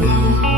Mm-hmm.